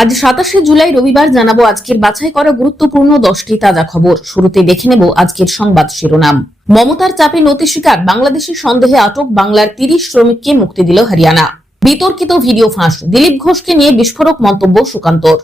আজ সাতাশে জুলাই রবিবার জানাব আজকের বাছাই করা গুরুত্বপূর্ণ দশটি তাজা খবর। শুরুতে দেখে নেব আজকের সংবাদ শিরোনাম। মমতার চাপে নতি শিকার বাংলাদেশের সন্দেহে আটক বাংলার তিরিশ শ্রমিককে মুক্তি দিল হরিয়ানা। বিতর্কিত ভিডিও ফাঁস, দিলীপ ঘোষকে নিয়ে বিস্ফোরক মন্তব্য সুকান্তর।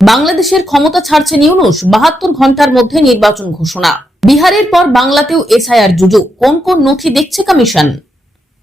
বাংলাদেশের ক্ষমতা ছাড়ছেন ইউনুস, বাহাত্তর ঘণ্টার মধ্যে নির্বাচন ঘোষণা। বিহারের পর বাংলাতেও এসআইআর জুজু, কোন কোন নথি দেখছে কমিশন?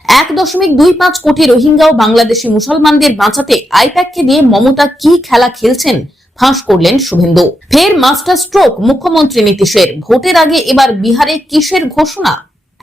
এক দশমিক দুই পাঁচ কোটি রোহিঙ্গা ও বাংলাদেশি মুসলমানদের বাঁচাতে আইপ্যাককে দিয়ে মমতা কি খেলা খেলছেন, ফাঁস করলেন শুভেন্দু। ফের মাস্টার স্ট্রোক, মুখ্যমন্ত্রী নীতিশের। ভোটের আগে এবার বিহারে কিসের ঘোষণা?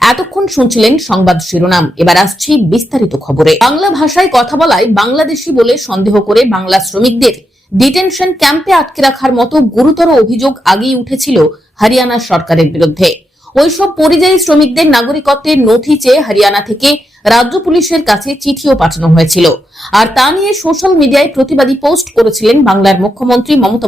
এতক্ষণ শুনছিলেন সংবাদ শিরোনাম। এবার আসছি বিস্তারিত খবরে। বাংলা ভাষায় কথা বলায় বাংলাদেশি বলে সন্দেহ করে বাংলা শ্রমিকদের। ডিটেনশন ক্যাম্পে আটকে রাখার মতো গুরুতর অভিযোগ আগেই উঠেছিল হরিয়ানা সরকারের বিরুদ্ধে। ওইসব পরিযায়ী শ্রমিকদের নাগরিকত্বের নথি চেয়ে হরিয়ানা থেকে রাজ্য পুলিশের কাছে চিঠিও পাঠানো হয়েছিল। আর তা নিয়ে সোশ্যাল মিডিয়ায় প্রতিবাদী পোস্ট করেছিলেন বাংলার মুখ্যমন্ত্রী মমতা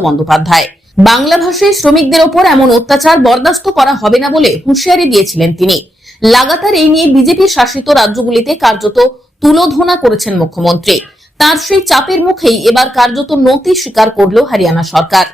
বন্দ্যোপাধ্যায়। বাংলা ভাষায় শ্রমিকদের ওপর এমন অত্যাচার বরদাস্ত করা হবে না বলে হুঁশিয়ারি দিয়েছিলেন তিনি। লাগাতার এই নিয়ে বিজেপি শাসিত রাজ্যগুলিতে কার্যত তুলোধনা করেছেন মুখ্যমন্ত্রী। তার সেই চাপের মুখেই এবার কার্যত নতি স্বীকার করল হরিয়ানা সরকার।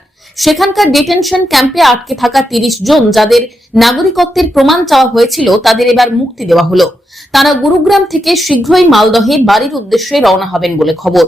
সেখানকার ডিটেনশন ক্যাম্পে আটকে থাকা তিরিশ জন যাদের নাগরিকত্বের প্রমাণ চাওয়া হয়েছিল, তাদের এবার মুক্তি দেওয়া হলো। তারা গুরুগ্রাম থেকে শীঘ্রই মালদহে বাড়ির উদ্দেশ্যে রওনা হবেন বলে খবর।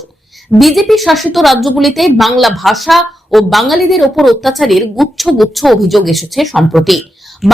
বিজেপি শাসিত রাজ্যগুলিতে বাংলা ভাষা ও বাঙালিদের ওপর অত্যাচারের গুচ্ছ গুচ্ছ অভিযোগ এসেছে সম্প্রতি।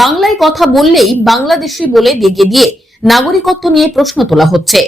বাংলায় কথা বললেই বাংলাদেশি বলে দেগে দিয়ে নাগরিকত্ব নিয়ে প্রশ্ন তোলা হচ্ছে।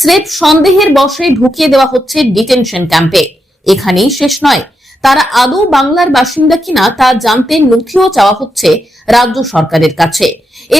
স্রেফ সন্দেহের বশে ঢুকিয়ে দেওয়া হচ্ছে ডিটেনশন ক্যাম্পে এখানেই শেষ নয়। তারা আদৌ বাংলার বাসিন্দা কিনা তা জানতে নথিও চাওয়া হচ্ছে রাজ্য সরকারের কাছে।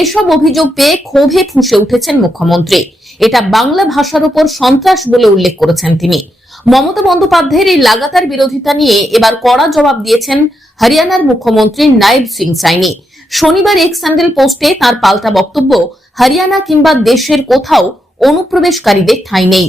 এসব অভিযোগ পেয়ে ক্ষোভে ফুঁসে উঠেছেন মুখ্যমন্ত্রী। এটা বাংলা ভাষার উপর সন্ত্রাস বলে উল্লেখ করেছেন তিনি। মমতা বন্দ্যোপাধ্যায়ের এই লাগাতার বিরোধিতা নিয়ে এবার কড়া জবাব দিয়েছেন হরিয়ানার মুখ্যমন্ত্রী নাইব সিং সাইনি। শনিবার এক স্যান্ডেল পোস্টে তার পাল্টা বক্তব্য, হরিয়ানা কিংবা দেশের কোথাও অনুপ্রবেশকারীদের ঠাঁই নেই।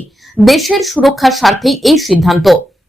দেশের সুরক্ষার স্বার্থেই এই সিদ্ধান্ত।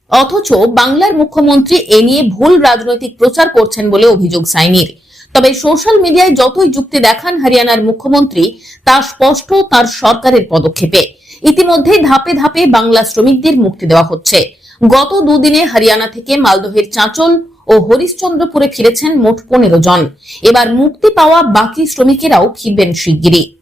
অথচ বাংলার মুখ্যমন্ত্রী এ নিয়ে ভুল রাজনৈতিক প্রচার করছেন বলে অভিযোগ সাইনির। তবে সোশ্যাল মিডিয়ায় যতই যুক্তি দেখান হরিয়ানার মুখ্যমন্ত্রী, তা স্পষ্ট তার সরকারের পদক্ষেপে। ইতিমধ্যে ধাপে ধাপে বাংলা শ্রমিকদের মুক্তি দেওয়া হচ্ছে। গত দুদিনে হরিয়ানা থেকে মালদহের চাঁচল ও হরিশ্চন্দ্রপুরে ফিরেছেন মোট পনেরো জন। এবার মুক্তি পাওয়া বাকি শ্রমিকেরাও ফিরবেন শিগগিরই।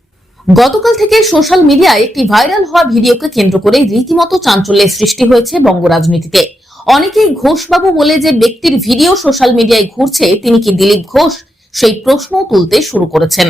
গতকাল থেকে সোশ্যাল মিডিয়ায় একটি ভাইরাল হওয়া ভিডিওকে কেন্দ্র করে রীতিমতো চাঞ্চল্যের সৃষ্টি হয়েছে বঙ্গ রাজনীতিতে অনেকেই ঘোষবাবু বলে যে ব্যক্তির ভিডিও সোশ্যাল মিডিয়ায় ঘুরছে, তিনি কি দিলীপ ঘোষ? সেই প্রশ্ন তুলতে শুরু করেছেন।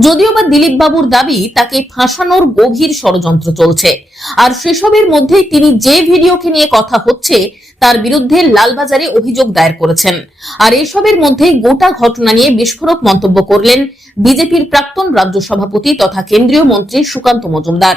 যদিও বা দিলীপ বাবুর দাবি, তাকে ফাঁসানোর গভীর ষড়যন্ত্র চলছে। আর সেসবের মধ্যে তিনি যে ভিডিওকে নিয়ে কথা হচ্ছে, তার বিরুদ্ধে লালবাজারে অভিযোগ দায়ের করেছেন। আর এসবের মধ্যে গোটা ঘটনা নিয়ে বিস্ফোরক মন্তব্য করলেন বিজেপির প্রাক্তন রাজ্য সভাপতি তথা কেন্দ্রীয় মন্ত্রী সুকান্ত মজুমদার।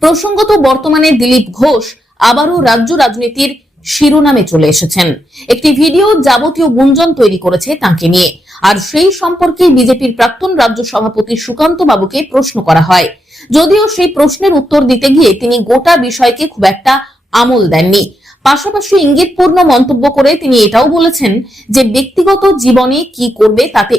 প্রসঙ্গত বর্তমানে দিলীপ ঘোষ আবারও রাজ্য রাজনীতির শিরোনামে চলে এসেছেন। একটি ভিডিও যাবতীয় গুঞ্জন তৈরি করেছে তাকে নিয়ে। আর সেই সম্পর্কে বিজেপির প্রাক্তন রাজ্য সভাপতি সুকান্ত বাবুকে প্রশ্ন করা হয়। যদিও সেই প্রশ্নের উত্তর দিতে গিয়ে তিনি গোটা বিষয়কে খুব একটা আমল দেননি। পাশাপাশি ইঙ্গিতপূর্ণ মন্তব্য করে তিনি এটাও বলেছেন যে ব্যক্তিগত জীবনে কি করবে তাতে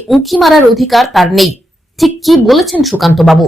উঁকি মারার অধিকার তার নেই। ঠিক কি বলেছেন সুকান্ত বাবু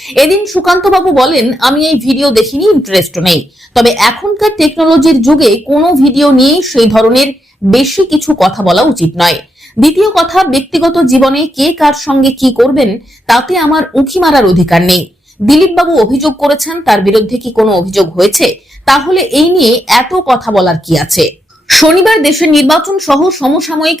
এদিন সুকান্ত বাবু বলেন, আমি এই ভিডিও দেখিনি ইন্টারেস্ট নেই। তবে এখনকার টেকনোলজির যুগে কোনো ভিডিও নিয়ে সেই ধরনের বেশি কিছু কথা বলা উচিত নয়। দ্বিতীয় কথা, ব্যক্তিগত জীবনে কে কার সঙ্গে কি করবেন, তাতে আমার উঁকি মারার অধিকার নেই। দিলীপ বাবু অভিযোগ করেছেন, তার বিরুদ্ধে কি কোনো অভিযোগ হয়েছে? তাহলে এই নিয়ে এত কথা বলার কি আছে? শনিবার দেশের নির্বাচন সহ সমসাময়িক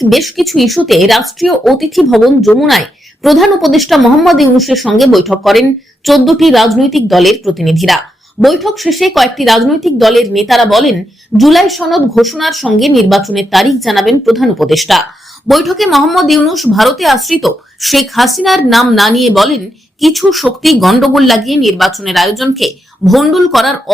বেশ কিছু ইস্যুতে রাষ্ট্রীয় অতিথি ভবন যমুনায় প্রধান উপদেষ্টা মোহাম্মদ ইউনুসের সঙ্গে বৈঠক করেন চোদ্দটি রাজনৈতিক দলের প্রতিনিধিরা। বৈঠক শেষে কয়েকটি রাজনৈতিক দলের নেতারা বলেন, জুলাই সনদ ঘোষণার সঙ্গে নির্বাচনের তারিখ জানাবেন প্রধান উপদেষ্টা। বৈঠকে মোহাম্মদ ইউনুস ভারতে আশ্রিত শেখ হাসিনার নাম না নিয়ে বলেন, কিছু শক্তি গন্ডগোল লাগিয়ে নির্বাচনের আয়োজনকে ভণ্ডুল করার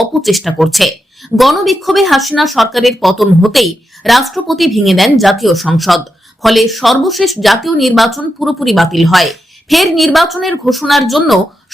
অপচেষ্টা করছে। গণবিক্ষোভে হাসিনা সরকারের পতন হতেই রাষ্ট্রপতি ভেঙে দেন জাতীয় সংসদ। ফলে সর্বশেষ জাতীয় নির্বাচন পুরোপুরি বাতিল হয়। ফের নির্বাচনের ঘোষণার জন্য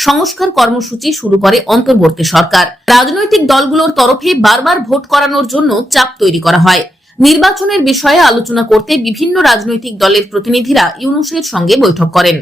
সংস্কার কর্মসূচি শুরু করে অন্তর্বর্তী সরকার। রাজনৈতিক দলগুলোর তরফে বারবার ভোট করানোর জন্য চাপ তৈরি করা হয়। নির্বাচনের বিষয়ে আলোচনা করতে বিভিন্ন রাজনৈতিক দলের প্রতিনিধিরা ইউনুসের সঙ্গে বৈঠক করেন।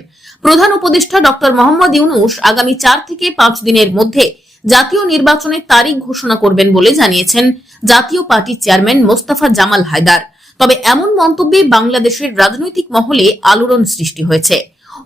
প্রধান উপদেষ্টা ডক্টর মোহাম্মদ ইউনুস আগামী চার থেকে পাঁচ দিনের মধ্যে জাতীয় নির্বাচনের তারিখ ঘোষণা করবেন বলে জানিয়েছেন জাতীয় পার্টির চেয়ারম্যান মোস্তাফা জামাল হায়দার। তবে এমন মন্তব্যে বাংলাদেশের রাজনৈতিক মহলে আলোড়ন সৃষ্টি হয়েছে।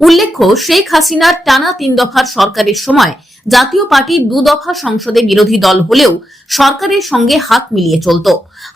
উল্লেখ্য, শেখ হাসিনার টানা তিন দফার সরকারের সময় জাতীয় পার্টি দু দফা সংসদে বিরোধী দল হলেও সরকারের সঙ্গে হাত মিলিয়ে চলত।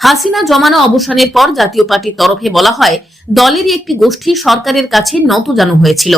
হাসিনা জমানো অবসানের পর জাতীয় পার্টির তরফে বলা হয়, দলেরই একটি গোষ্ঠী সরকারের কাছে নতজানু হয়েছিল।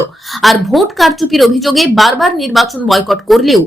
আর ভোট কারচুপির অভিযোগে বারবার নির্বাচন বয়কট করলেও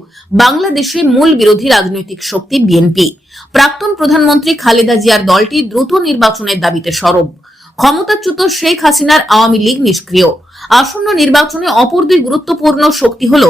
বাংলাদেশে মূল বিরোধী রাজনৈতিক শক্তি বিএনপি। প্রাক্তন প্রধানমন্ত্রী খালেদা জিয়ার দলটি দ্রুত নির্বাচনের দাবিতে সরব। ক্ষমতাচ্যুত শেখ হাসিনার আওয়ামী লীগ নিষ্ক্রিয়। আসন্ন নির্বাচনে অপর দুই গুরুত্বপূর্ণ শক্তি হল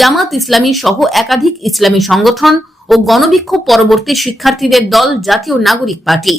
জামাত ইসলামী সহ একাধিক ইসলামী সংগঠন ও গণবিক্ষোভ পরবর্তী শিক্ষার্থীদের দল, জাতীয় নাগরিক পার্টি।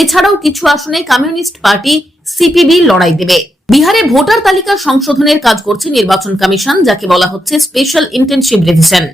এছাড়াও কিছু আসনে কমিউনিস্ট পার্টি, সিপিবি লড়াই দেবে। বিহারে ভোটার তালিকা সংশোধনের কাজ করছে নির্বাচন কমিশন, যাকে বলা হচ্ছে স্পেশাল ইন্টেনসিভ রিভিশন।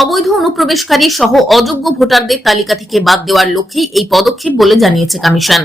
অবৈধ অনুপ্রবেশকারী সহ অযোগ্য ভোটারদের তালিকা থেকে বাদ দেওয়ার লক্ষ্যেই এই পদক্ষেপ বলে জানিয়েছে কমিশন।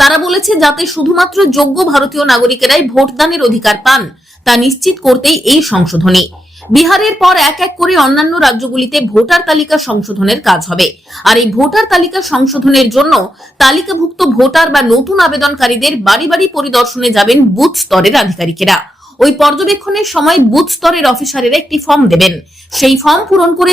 তারা বলেছে, যাতে শুধুমাত্র যোগ্য ভারতীয় নাগরিকেরাই ভোটদানের অধিকার পান, তা নিশ্চিত করতেই এই সংশোধনী। বিহারের পর এক এক করে অন্যান্য রাজ্যগুলিতে ভোটার তালিকা সংশোধনের কাজ হবে। আর এই ভোটার তালিকা সংশোধনের জন্য তালিকাভুক্ত ভোটার বা নতুন আবেদনকারীদের বাড়ি বাড়ি পরিদর্শনে যাবেন বুথ স্তরের আধিকারিকেরা। ওই পর্যবেক্ষণের সময় বুথ স্তরের অফিসারেরা একটি ফর্ম দেবেন। সেই ফর্ম পূরণ করে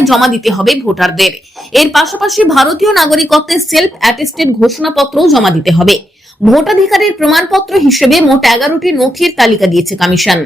জমা দিতে হবে ভোটারদের। এর পাশাপাশি ভারতীয় নাগরিকত্বের সেলফ অ্যাটেস্টেড ঘোষণাপত্রও জমা দিতে হবে। ভোটাধিকারের প্রমাণপত্র হিসেবে মোট এগারোটি নথির তালিকা দিয়েছে কমিশন।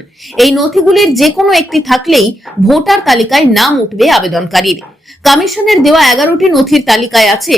এই নথিগুলির যে কোনো একটি থাকলেই ভোটার তালিকায় নাম উঠবে আবেদনকারীর। কমিশনের দেওয়া এগারোটি নথির তালিকায় আছে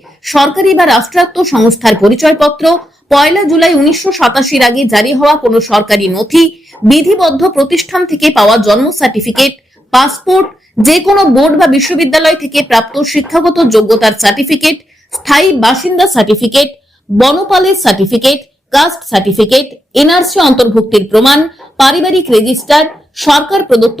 সরকারি বা রাষ্ট্রায়ত্ত সংস্থার পরিচয়পত্র, পয়লা জুলাই উনিশশো সাতাশির আগে জারি হওয়া কোনো সরকারি নথি, বিধিবদ্ধ প্রতিষ্ঠান থেকে পাওয়া জন্ম সার্টিফিকেট, পাসপোর্ট যে কোনো বোর্ড বা বিশ্ববিদ্যালয় থেকে প্রাপ্ত শিক্ষাগত যোগ্যতার সার্টিফিকেট, স্থায়ী বাসিন্দা সার্টিফিকেট বনপালের সার্টিফিকেট, কাস্ট সার্টিফিকেট, এনআরসি অন্তর্ভুক্তির প্রমাণ, পারিবারিক রেজিস্টার, সরকার প্রদত্ত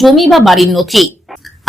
জমি বা বাড়ির নথি।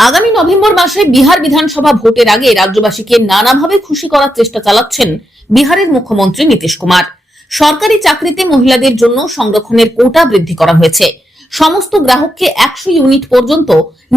আগামী নভেম্বর মাসে বিহার বিধানসভা ভোটের আগে রাজ্যবাসীকে নানাভাবে খুশি করার চেষ্টা চালাচ্ছেন বিহারের মুখ্যমন্ত্রী নীতিশ কুমার। সরকারি চাকরিতে মহিলাদের জন্য সংরক্ষণের কোটা বৃদ্ধি করা হয়েছে। সমস্ত গ্রাহককে একশো ইউনিট পর্যন্ত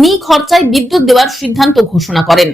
নি খরচায় বিদ্যুৎ দেওয়ার সিদ্ধান্ত ঘোষণা করেন।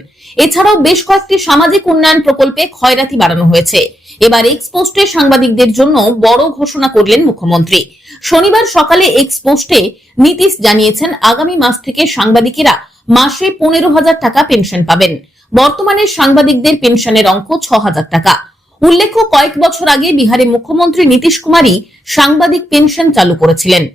এছাড়াও বেশ কয়েকটি সামাজিক উন্নয়ন প্রকল্পে ক্ষয়রাতি বাড়ানো হয়েছে। এবার এক্সপোস্টে সাংবাদিকদের জন্য বড় ঘোষণা করলেন মুখ্যমন্ত্রী। শনিবার সকালে এক্সপোস্টে নীতিশ জানিয়েছেন, আগামী মাস থেকে সাংবাদিকেরা মাসে পনেরো হাজার টাকা পেনশন পাবেন। বর্তমানে সাংবাদিকদের পেনশনের অঙ্ক ছ হাজার টাকা। উল্লেখ্য, কয়েক বছর আগে বিহারে মুখ্যমন্ত্রী নীতিশ কুমারই সাংবাদিক পেনশন চালু করেছিলেন।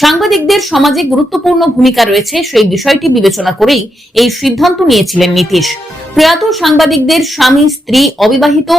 সাংবাদিকদের সমাজে গুরুত্বপূর্ণ ভূমিকা রয়েছে, সেই বিষয়টি বিবেচনা করেই এই সিদ্ধান্ত নিয়েছিলেন নীতিশ। প্রয়াত সাংবাদিকদের স্বামী, স্ত্রী, অবিবাহিত,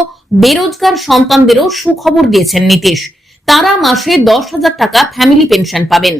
বেরোজগার সন্তানদেরও সুখবর দিয়েছেন নীতিশ। তারা মাসে দশ হাজার টাকা ফ্যামিলি পেনশন পাবেন।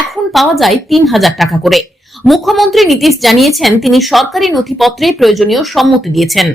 এখন পাওয়া যায় তিন হাজার টাকা করে। মুখ্যমন্ত্রী নীতিশ জানিয়েছেন, তিনি সরকারি নথিপত্রে প্রয়োজনীয় সম্মতি দিয়েছেন।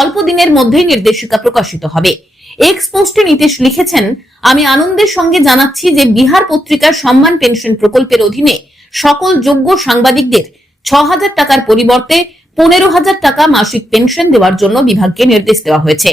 অল্প দিনের মধ্যেই নির্দেশিকা প্রকাশিত হবে। এক্স পোস্টে নীতিশ লিখেছেন, আমি আনন্দের সঙ্গে জানাচ্ছি যে বিহার পত্রিকার সম্মান পেনশন প্রকল্পের অধীনে সকল যোগ্য সাংবাদিকদের ছ হাজার টাকার পরিবর্তে পনেরো হাজার টাকা মাসিক পেনশন দেওয়ার জন্য বিভাগকে নির্দেশ দেওয়া হয়েছে।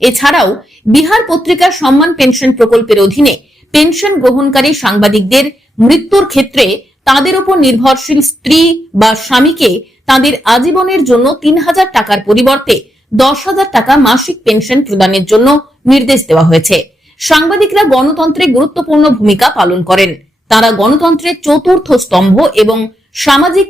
এছাড়াও, বিহার পত্রিকার সম্মান পেনশন প্রকল্পের অধীনে পেনশন গ্রহণকারী সাংবাদিকদের মৃত্যুর ক্ষেত্রে তাদের উপর নির্ভরশীল স্ত্রী বা স্বামীকে তাদের আজীবনের জন্য তিন হাজার টাকার পরিবর্তে দশ হাজার টাকা মাসিক পেনশন প্রদানের জন্য নির্দেশ দেওয়া হয়েছে। সাংবাদিকরা গণতন্ত্রে গুরুত্বপূর্ণ ভূমিকা পালন করেন। তারা গণতন্ত্রের চতুর্থ স্তম্ভ এবং সামাজিক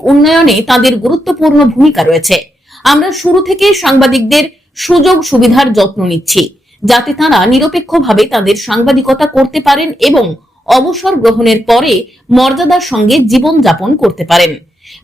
উন্নয়নে তাদের গুরুত্বপূর্ণ ভূমিকা রয়েছে। আমরা শুরু থেকে সাংবাদিকদের সুযোগ সুবিধার যত্ন নিচ্ছি, যাতে তারা নিরপেক্ষভাবে তাদের সাংবাদিকতা করতে পারেন এবং অবসর গ্রহণের পরে মর্যাদার সঙ্গে জীবন যাপন করতে পারেন।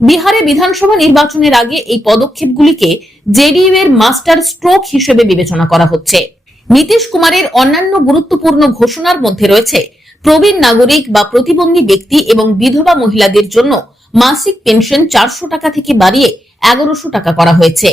বিহারে বিধানসভা নির্বাচনের আগে এই পদক্ষেপগুলিকে জেডিইউ এর মাস্টার স্ট্রোক হিসেবে বিবেচনা করা হচ্ছে। নীতিশ কুমারের অন্যান্য গুরুত্বপূর্ণ ঘোষণার মধ্যে রয়েছে, প্রবীণ নাগরিক বা প্রতিবন্ধী ব্যক্তি এবং বিধবা মহিলাদের জন্য মাসিক পেনশন চারশো টাকা থেকে বাড়িয়ে এগারোশো টাকা করা হয়েছে।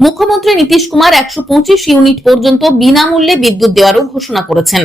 মুখ্যমন্ত্রী নীতিশ কুমার একশো পঁচিশ ইউনিট পর্যন্ত বিনামূল্যে বিদ্যুৎ দেওয়ারও ঘোষণা করেছেন।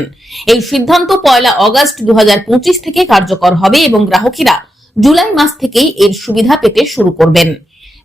এই সিদ্ধান্ত পয়লা অগস্ট দু হাজার পঁচিশ থেকে কার্যকর হবে এবং গ্রাহকেরা জুলাই মাস থেকেই এর সুবিধা পেতে শুরু করবেন।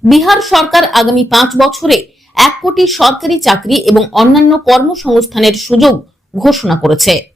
বিহার সরকার আগামী পাঁচ বছরে এক কোটি সরকারি চাকরি এবং অন্যান্য কর্মসংস্থানের সুযোগ ঘোষণা করেছে।